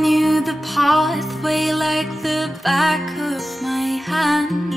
knew the pathway like the back of my hand.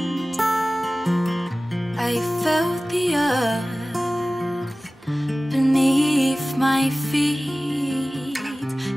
I felt the earth beneath my feet.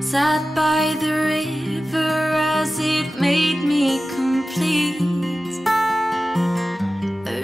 Sat by the river as it made me complete.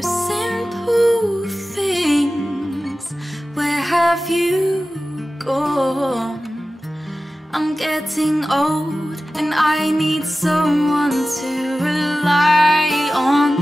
Simple things, where have you gone? I'm getting old and I need someone to rely on.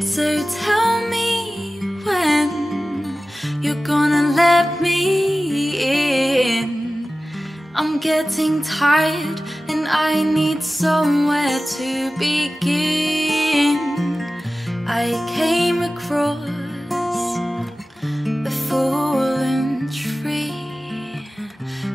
So tell me when you're gonna let me in. I'm getting tired and I need somewhere to begin. I came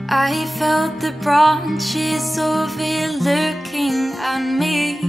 I felt the branches of it looking at me.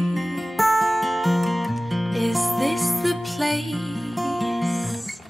Is this the place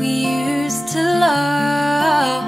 we used to love?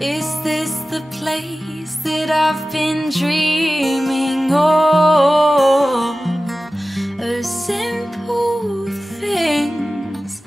Is this the place that I've been dreaming of? A simple things,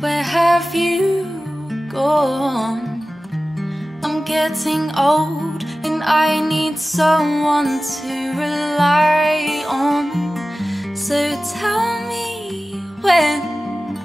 where have you gone? Getting old and I need someone to rely on. So tell me when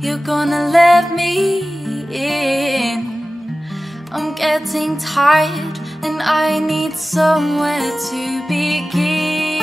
you're gonna let me in. I'm getting tired and I need somewhere to begin.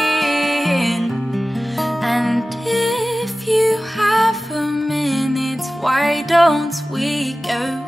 And if you have a minute, why don't we go?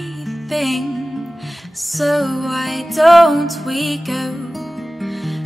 Everything. So why don't we go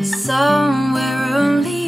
somewhere only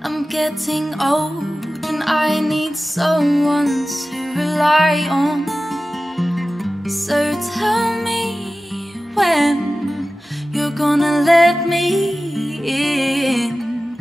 I'm getting old and I need someone to rely on. So tell me when you're gonna let me in.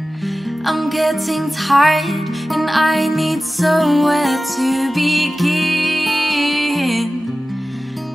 I'm getting tired and I need somewhere to begin.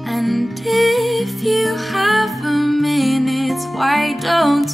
And if you have a minute, why don't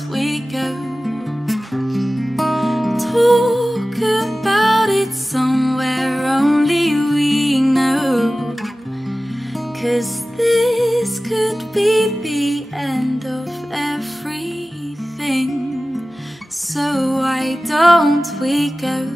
go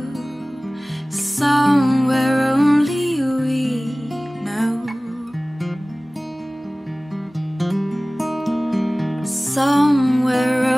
somewhere only we know? Somewhere